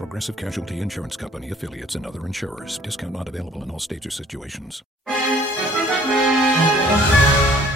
Progressive Casualty Insurance Company affiliates and other insurers. Discount not available in all states or situations.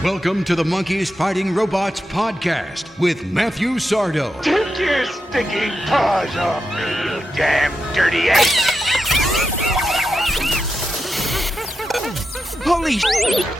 Welcome to the Monkeys Fighting Robots podcast with Matthew Sardo. Take your stinking paws off me, you damn dirty ape! Holy sh!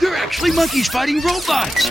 They're actually monkeys fighting robots!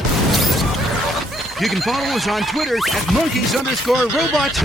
You can follow us on Twitter at monkeys underscore robots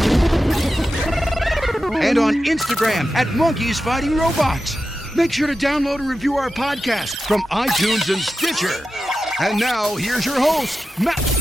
and on Instagram at monkeys fighting robots. Make sure to download and review our podcast from iTunes and Stitcher. And now, here's your host, Matt.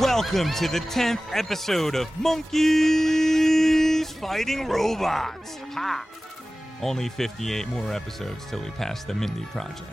Welcome to the 10th episode of Monkeys Fighting Robots. Ha! Only 58 more episodes till we pass the Mindy Project.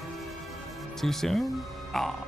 Too soon? Ah.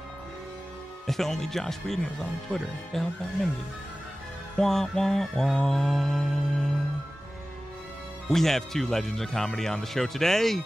If only Josh Whedon was on Twitter to help out Mindy. Wah, wah, wah. We have two legends of comedy on the show today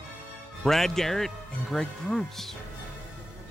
Brad Garrett and Greg Proops.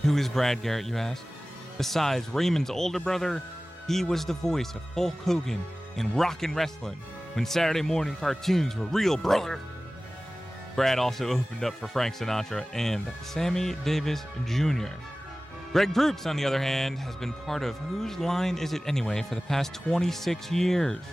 Who is Brad Garrett, you ask? Besides Raymond's older brother, he was the voice of Hulk Hogan in Rock 'n' Wrestling when Saturday morning cartoons were real, brother. Brad also opened up for Frank Sinatra and Sammy Davis Jr. Greg Proops, on the other hand, has been part of Whose Line Is It Anyway for the past 26 years.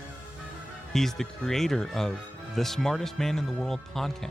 He's the creator of the Smartest Man in the World podcast.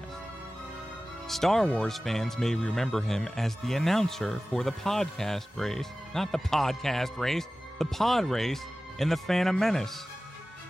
Star Wars fans may remember him as the announcer for the podcast race, not the podcast race, the pod race in The Phantom Menace.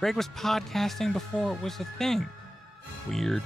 Greg was podcasting before it was a thing. Weird.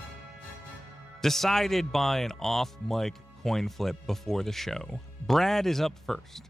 Decided by an off mic coin flip before the show. Brad is up first.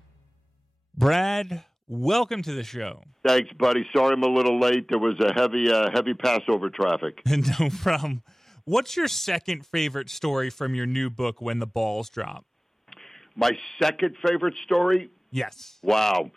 Brad, welcome to the show. Thanks, buddy. Sorry I'm a little late. There was a heavy, uh, heavy Passover traffic. no problem. What's your second favorite story from your new book, When the Balls Drop? My second favorite story. Yes. Wow.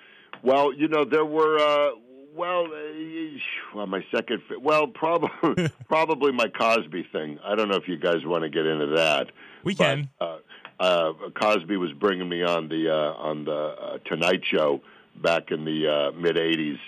Well, you know there were. Uh, well, uh, well, my second. fa- Well, probably probably my Cosby thing. I don't know if you guys want to get into that. We But, can. uh, uh, Cosby was bringing me on the uh, on the uh, Tonight Show back in the uh, mid '80s,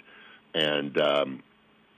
and um,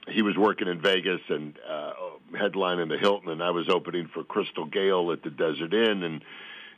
he was working in Vegas and uh, headlining the Hilton, and I was opening for Crystal Gayle at the Desert Inn, and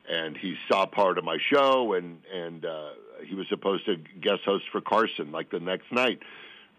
and he saw part of my show, and and uh, he was supposed to guest host for Carson like the next night,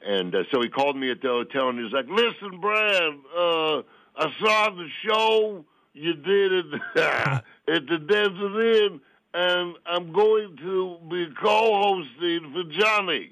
and uh, so he called me at the hotel, and he was like, "Listen, Brad, uh, I saw the show you did it at the Desert Inn, and I'm going to be co-hosting for Johnny.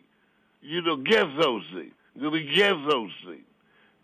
You know, guest hosting. To be guest hosting."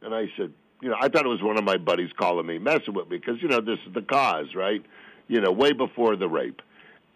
And I said, you know, I thought it was one of my buddies calling me, messing with me, because you know this is the Cos, right? You know, way before the rape.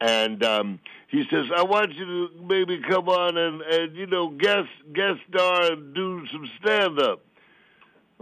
And um, he says, I want you to maybe come on and, and you know guest guest star and do some stand up.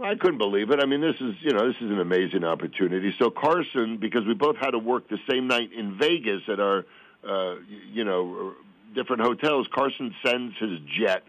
I couldn't believe it. I mean, this is you know this is an amazing opportunity. So Carson, because we both had to work the same night in Vegas at our uh, you know different hotels, Carson sends his jet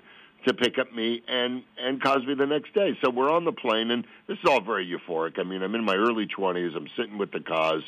to pick up me and and Cosby the next day. So we're on the plane, and this is all very euphoric. I mean, I'm in my early 20s. I'm sitting with the Cos,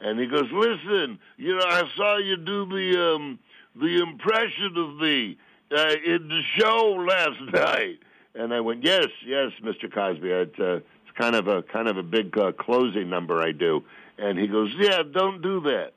and he goes, "Listen, you know, I saw you do the um, the impression of me uh, in the show last night." And I went, "Yes, yes, Mr. Cosby. It's, uh, it's kind of a kind of a big uh, closing number I do." And he goes, "Yeah, don't do that."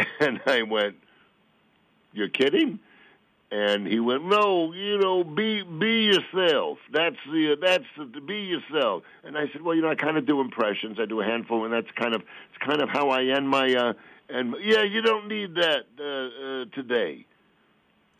and I went, "You're kidding?" And he went, "No, you know, be be yourself. That's the that's the, be yourself." And I said, "Well, you know, I kind of do impressions. I do a handful, and that's kind of it's kind of how I end my uh and yeah, you don't need that uh, uh today."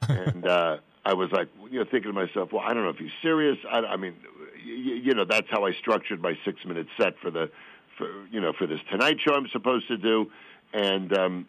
and uh I was like, you know, thinking to myself, well, I don't know if he's serious. I, I mean, you, you know, that's how I structured my six-minute set for the, for you know, for this Tonight Show I'm supposed to do, and um,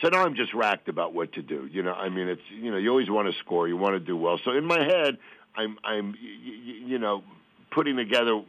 so now I'm just racked about what to do. You know, I mean, it's you know, you always want to score, you want to do well. So in my head, I'm I'm you know putting together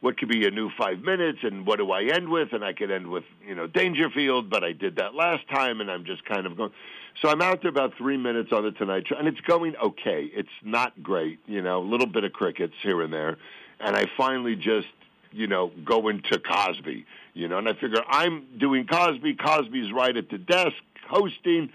what could be a new five minutes, and what do I end with? And I could end with you know Dangerfield, but I did that last time, and I'm just kind of going. So I'm out there about three minutes on the Tonight Show, and it's going okay. It's not great, you know, a little bit of crickets here and there, and I finally just you know go into Cosby, you know, and I figure I'm doing Cosby. Cosby's right at the desk hosting.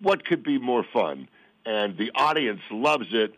What could be more fun? And the audience loves it.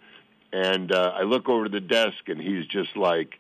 And uh, I look over to the desk, and he's just like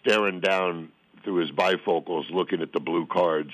staring down through his bifocals, looking at the blue cards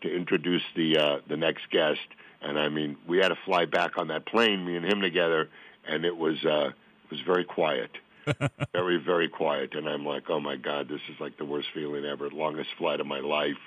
to introduce the uh, the next guest. And I mean, we had to fly back on that plane, me and him together, and it was uh, it was very quiet, very very quiet. And I'm like, oh my god, this is like the worst feeling ever, longest flight of my life,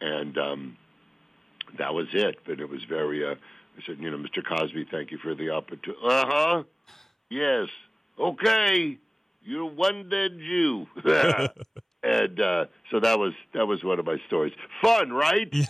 and um, that was it. But it was very. Uh, I said, you know, Mr. Cosby, thank you for the opportunity. Uh huh. Yes. Okay. You're one dead Jew. and uh, so that was that was one of my stories. Fun, right? Yeah.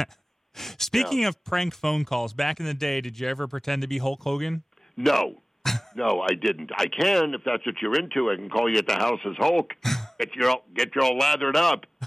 Speaking yeah. of prank phone calls, back in the day, did you ever pretend to be Hulk Hogan? No. no, I didn't. I can if that's what you're into. I can call you at the house as Hulk. Get you all, get you all lathered up.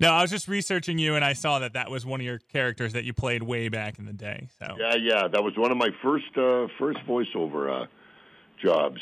No, I was just researching you, and I saw that that was one of your characters that you played way back in the day. So yeah, yeah, that was one of my first uh, first voiceover uh, jobs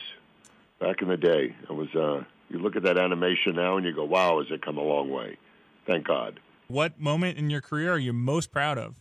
back in the day. It was. Uh, you look at that animation now, and you go, "Wow, has it come a long way?" Thank God. What moment in your career are you most proud of?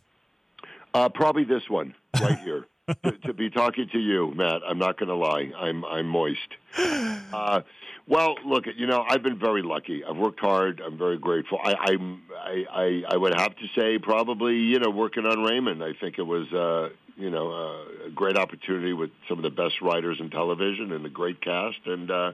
Uh, probably this one right here. to, to, be talking to you, Matt, I'm not going to lie. I'm I'm moist. Uh, well, look, you know, I've been very lucky. I've worked hard. I'm very grateful. I, I'm, I, I, I would have to say probably, you know, working on Raymond. I think it was, uh, you know, uh, a great opportunity with some of the best writers in television and a great cast. And, uh,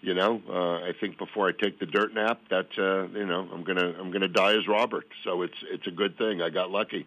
you know, uh, I think before I take the dirt nap, that, uh, you know, I'm gonna, I'm gonna die as Robert. So it's, it's a good thing. I got lucky.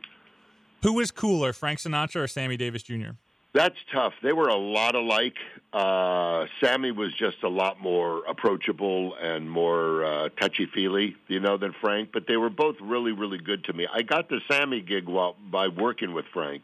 Who was cooler, Frank Sinatra or Sammy Davis Jr.? That's tough. They were a lot alike. Uh, Sammy was just a lot more approachable and more uh, touchy feely, you know, than Frank. But they were both really, really good to me. I got the Sammy gig while by working with Frank,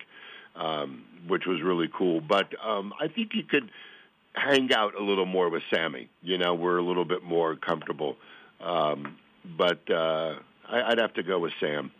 um, which was really cool. But um, I think you could hang out a little more with Sammy. You know, we're a little bit more comfortable. Um, but uh, I, I'd have to go with Sam.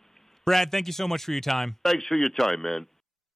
Brad, thank you so much for your time. Thanks for your time, man.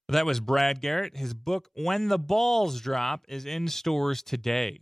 That was Brad Garrett. His book, When the Balls Drop, is in stores today.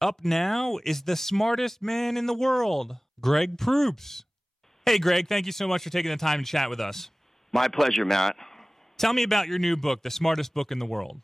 Up now is the smartest man in the world, Greg Proops. Hey, Greg, thank you so much for taking the time to chat with us. My pleasure, Matt. Tell me about your new book, The Smartest Book in the World.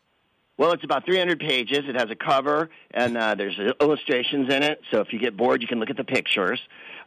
Well, it's about 300 pages. It has a cover, and uh, there's illustrations in it. So if you get bored, you can look at the pictures.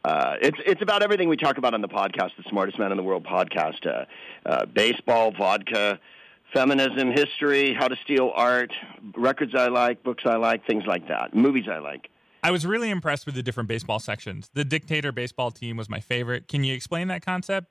Uh, it's it's about everything we talk about on the podcast, the Smartest Man in the World podcast: uh, uh, baseball, vodka, feminism, history, how to steal art, records I like, books I like, things like that, movies I like. I was really impressed with the different baseball sections. The dictator baseball team was my favorite. Can you explain that concept?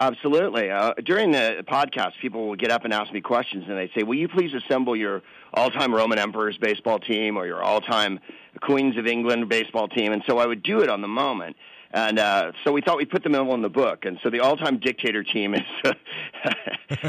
Absolutely. Uh, during the podcast, people will get up and ask me questions, and they say, "Will you please assemble your all-time Roman Emperors baseball team or your all-time Queens of England baseball team?" And so I would do it on the moment. And uh, so we thought we'd put them all in the book. And so the all-time dictator team is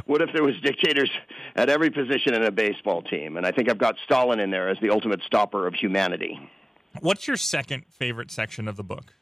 what if there was dictators at every position in a baseball team? And I think I've got Stalin in there as the ultimate stopper of humanity. What's your second favorite section of the book?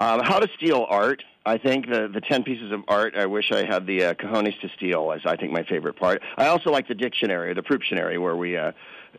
Um, how to steal art. I think the the ten pieces of art. I wish I had the uh, cojones to steal. As I think my favorite part. I also like the dictionary, the Prooptionary, where we uh,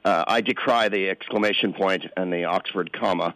uh, I decry the exclamation point and the Oxford comma.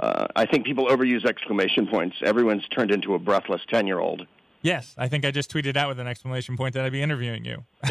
Uh, I think people overuse exclamation points. Everyone's turned into a breathless ten year old. Yes, I think I just tweeted out with an exclamation point that I'd be interviewing you.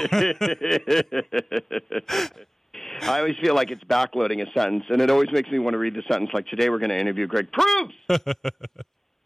I always feel like it's backloading a sentence, and it always makes me want to read the sentence like today we're going to interview Greg Proops.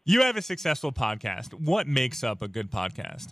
you have a successful podcast. What makes up a good podcast?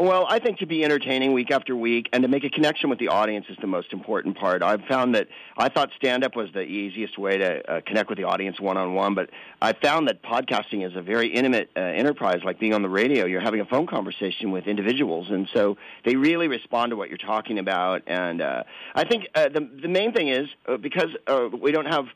Well, I think to be entertaining week after week and to make a connection with the audience is the most important part. I've found that I thought stand up was the easiest way to uh, connect with the audience one on one, but I found that podcasting is a very intimate uh, enterprise, like being on the radio. You're having a phone conversation with individuals, and so they really respond to what you're talking about. And uh, I think uh, the the main thing is uh, because uh, we don't have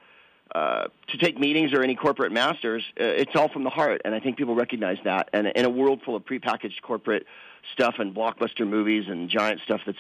uh, to take meetings or any corporate masters, uh, it's all from the heart, and I think people recognize that. And in a world full of prepackaged corporate stuff and blockbuster movies and giant stuff that's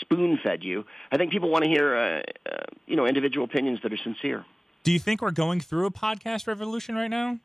spoon fed you. I think people want to hear, uh, uh, you know, individual opinions that are sincere. Do you think we're going through a podcast revolution right now?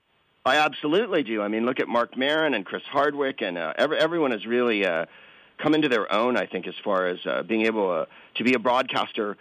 I absolutely do. I mean, look at Marc Maron and Chris Hardwick, and uh, every, everyone has really uh, come into their own. I think as far as uh, being able uh, to be a broadcaster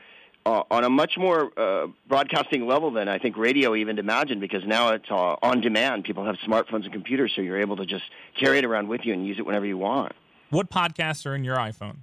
uh, on a much more uh, broadcasting level than I think radio even imagined, because now it's uh, on demand. People have smartphones and computers, so you're able to just carry it around with you and use it whenever you want. What podcasts are in your iPhone?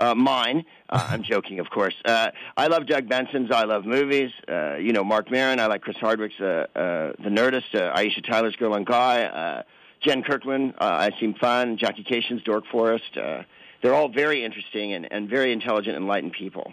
Uh, mine. Uh, I'm joking, of course. Uh, I love Doug Benson's. I love movies. Uh, you know, Marc Maron. I like Chris Hardwick's uh, uh, The Nerdist. Uh, Aisha Tyler's Girl on Guy. Uh, Jen Kirkman. Uh, I Seem Fun. Jackie Kashian's Dork Forest. Uh, they're all very interesting and, and very intelligent, enlightened people.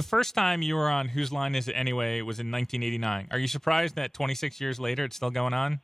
The first time you were on Whose Line Is It Anyway was in 1989. Are you surprised that 26 years later it's still going on?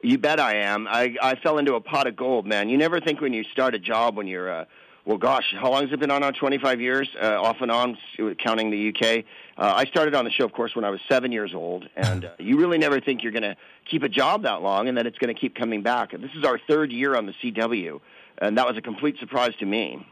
You bet I am. I, I fell into a pot of gold, man. You never think when you start a job when you're uh, well, gosh, how long has it been on? now? 25 years, uh, off and on, counting the UK. Uh, I started on the show, of course, when I was seven years old, and uh, you really never think you're going to keep a job that long, and that it's going to keep coming back. This is our third year on the CW, and that was a complete surprise to me.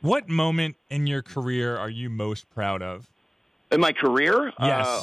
What moment in your career are you most proud of? In my career? Yes. Uh,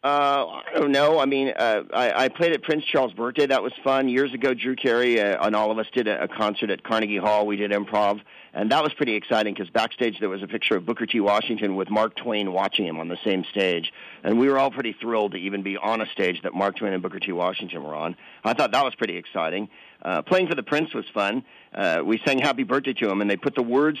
uh, I don't know. I mean, uh, I, I played at Prince Charles' birthday. That was fun. Years ago, Drew Carey uh, and all of us did a, a concert at Carnegie Hall. We did improv, and that was pretty exciting because backstage there was a picture of Booker T. Washington with Mark Twain watching him on the same stage, and we were all pretty thrilled to even be on a stage that Mark Twain and Booker T. Washington were on. I thought that was pretty exciting. Uh, playing for the Prince was fun. Uh, we sang Happy Birthday to him, and they put the words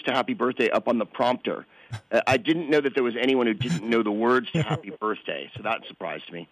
to Happy Birthday up on the prompter. Uh, I didn't know that there was anyone who didn't know the words to Happy Birthday, so that surprised me.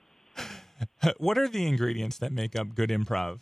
what are the ingredients that make up good improv?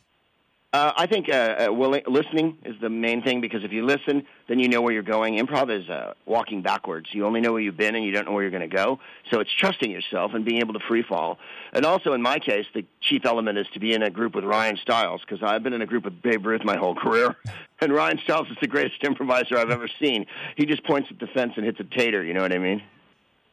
Uh, I think uh, uh, willing, listening is the main thing because if you listen, then you know where you're going. Improv is uh, walking backwards. You only know where you've been and you don't know where you're going to go. So it's trusting yourself and being able to free fall. And also, in my case, the chief element is to be in a group with Ryan Stiles because I've been in a group with Babe Ruth my whole career. And Ryan Stiles is the greatest improviser I've ever seen. He just points at the fence and hits a tater. You know what I mean?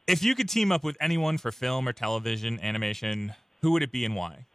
If you could team up with anyone for film or television, animation, who would it be and why?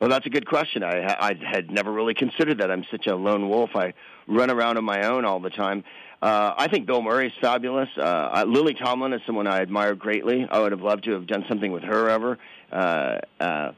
Well, that's a good question. I, I had never really considered that. I'm such a lone wolf. I run around on my own all the time. Uh, I think Bill Murray is fabulous. Uh, Lily Tomlin is someone I admire greatly. I would have loved to have done something with her ever. Uh, uh,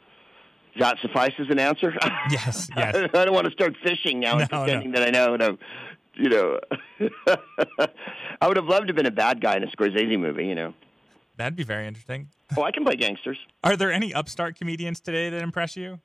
that suffices an answer? Yes, yes. I don't want to start fishing now No, and pretending no. that I know. No, you know, I would have loved to have been a bad guy in a Scorsese movie. You know, That'd be very interesting. oh, I can play gangsters. Are there any upstart comedians today that impress you?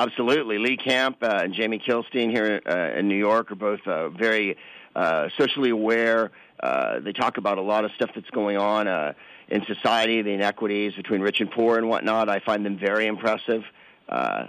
Absolutely. Lee Camp uh, and Jamie Kilstein here uh, in New York are both uh, very uh, socially aware. Uh, they talk about a lot of stuff that's going on uh, in society, the inequities between rich and poor and whatnot. I find them very impressive. Uh,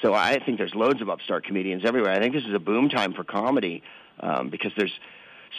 so I think there's loads of upstart comedians everywhere. I think this is a boom time for comedy um, because there's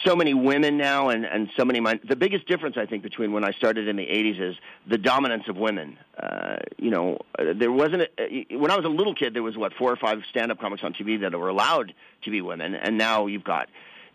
so many women now and, and so many min- the biggest difference I think between when I started in the 80s is the dominance of women. Uh, you know, uh, there wasn't a, when I was a little kid there was what four or five stand-up comics on TV that were allowed to be women and now you've got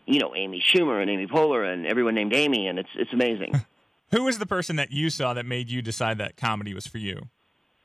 you know Amy Schumer and Amy Poehler and everyone named Amy and it's it's amazing. Who was the person that you saw that made you decide that comedy was for you?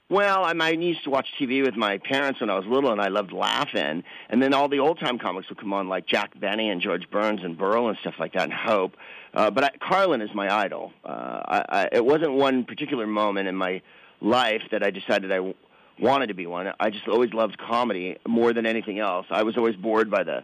Well, I, I used to watch TV with my parents when I was little, and I loved laughing. And then all the old time comics would come on, like Jack Benny and George Burns and Berle and stuff like that, and Hope. Uh, but I, Carlin is my idol. Uh, I, I, it wasn't one particular moment in my life that I decided I w- wanted to be one. I just always loved comedy more than anything else. I was always bored by the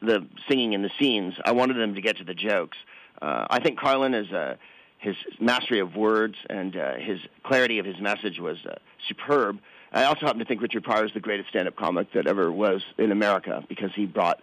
the singing and the scenes. I wanted them to get to the jokes. Uh, I think Carlin is a his mastery of words and uh, his clarity of his message was uh, superb. I also happen to think Richard Pryor is the greatest stand-up comic that ever was in America because he brought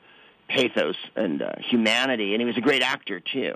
pathos and uh, humanity, and he was a great actor too.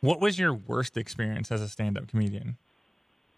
What was your worst experience as a stand-up comedian?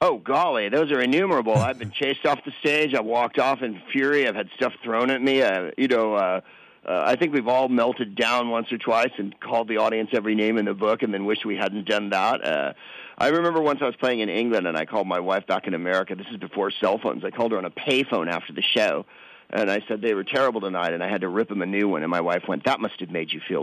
Oh golly, those are innumerable. I've been chased off the stage. I've walked off in fury. I've had stuff thrown at me. Uh, you know, uh, uh, I think we've all melted down once or twice and called the audience every name in the book, and then wished we hadn't done that. Uh, I remember once I was playing in England, and I called my wife back in America. This is before cell phones. I called her on a payphone after the show, and I said they were terrible tonight, and I had to rip them a new one. And my wife went, "That must have made you feel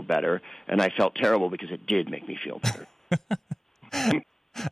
better," and I felt terrible because it did make me feel better.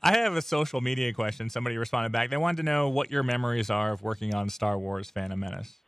I have a social media question. Somebody responded back. They wanted to know what your memories are of working on Star Wars Phantom Menace.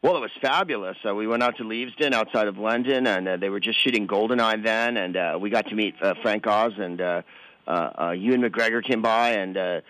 Well, it was fabulous. Uh, we went out to Leavesden outside of London, and uh, they were just shooting Goldeneye then, and uh, we got to meet uh, Frank Oz, and uh, uh, uh, Ewan McGregor came by, and uh,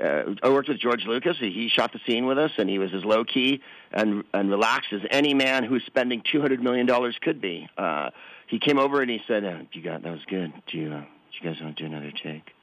uh, I worked with George Lucas. He shot the scene with us, and he was as low key and and relaxed as any man who's spending two hundred million dollars could be. Uh, he came over and he said, uh, "You got that was good. Do you, uh, do you guys want to do another take?"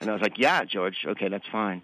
And I was like, "Yeah, George. Okay, that's fine."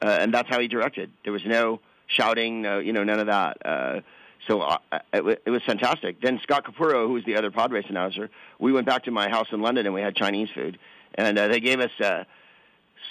Uh, and that's how he directed. There was no shouting, no, you know, none of that. Uh, so uh, it, it was fantastic. Then Scott Capurro, who was the other pod race announcer, we went back to my house in London and we had Chinese food, and uh, they gave us. Uh,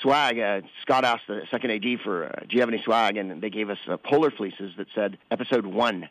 swag. Uh, Scott asked the second AD for, uh, "Do you have any swag?" And they gave us uh, polar fleeces that said Episode One,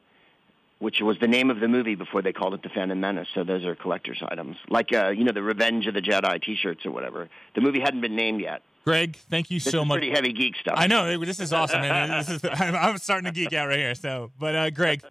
which was the name of the movie before they called it The Phantom Menace. So those are collector's items, like uh, you know the Revenge of the Jedi T-shirts or whatever. The movie hadn't been named yet. Greg, thank you This so is much. pretty heavy geek stuff. I know this is awesome, man. This is I'm, I'm starting to geek out right here. So, but uh, Greg,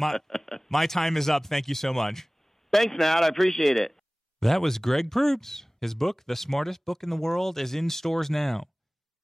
my my time is up. Thank you so much. Thanks, Matt. I appreciate it. That was Greg Proops. His book, The Smartest Book in the World, is in stores now.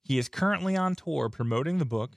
He is currently on tour promoting the book,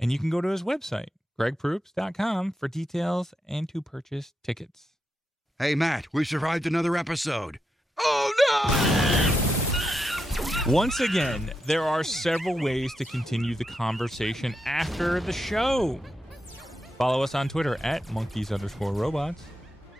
and you can go to his website, gregproops.com, for details and to purchase tickets. Hey, Matt, we survived another episode. Oh, no! Once again, there are several ways to continue the conversation after the show. Follow us on Twitter at monkeys underscore robots.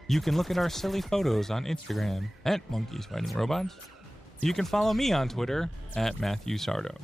You can look at our silly photos on Instagram at monkeys fighting robots. You can follow me on Twitter at Matthew Sardo.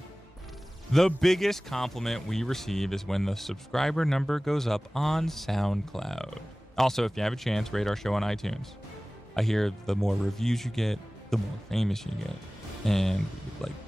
The biggest compliment we receive is when the subscriber number goes up on SoundCloud. Also, if you have a chance, rate our show on iTunes. I hear the more reviews you get, the more famous you get. And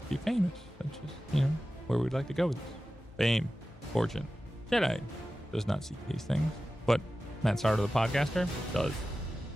be famous. That's just, you know, where we'd like to go with this. Fame, fortune. Jedi does not seek these things, but Matt Sardo, the podcaster, does.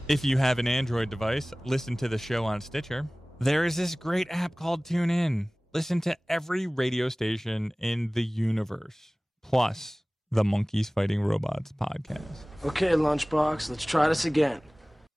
If you have an Android device, listen to the show on Stitcher. There is this great app called TuneIn. Listen to every radio station in the universe, plus the Monkeys Fighting Robots podcast. Okay, Lunchbox, let's try this again.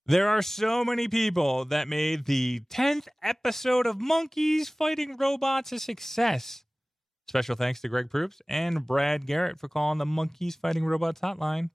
There are so many people that made the 10th episode of Monkeys Fighting Robots a success. Special thanks to Greg Proops and Brad Garrett for calling the Monkeys Fighting Robots hotline.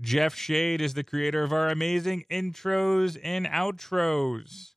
Jeff Shade is the creator of our amazing intros and outros.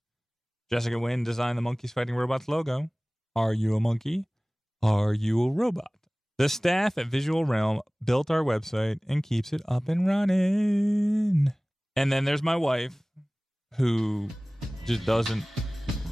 Jessica Wynn designed the Monkeys Fighting Robots logo. Are you a monkey? Are you a robot? The staff at Visual Realm built our website and keeps it up and running. And then there's my wife, who just doesn't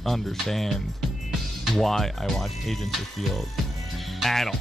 understand why I watch Agents of Shield at all.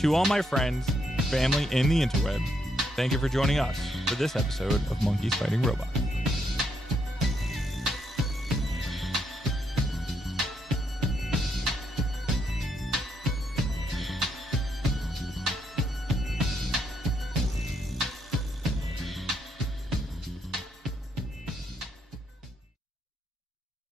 To all my friends, family in the interweb, thank you for joining us for this episode of Monkeys Fighting Robots.